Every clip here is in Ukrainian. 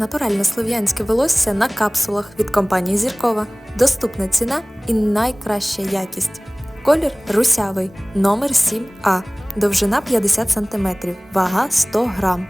Натуральне слов'янське волосся на капсулах від компанії Зіркова. Доступна ціна і найкраща якість. Колір русявий, номер 7А, довжина 50 см, вага 100 г.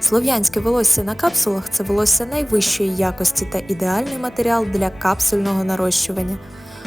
Слов'янське волосся на капсулах це волосся найвищої якості та ідеальний матеріал для капсульного нарощування.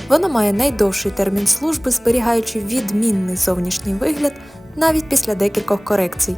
Воно має найдовший термін служби, зберігаючи відмінний зовнішній вигляд навіть після декількох корекцій.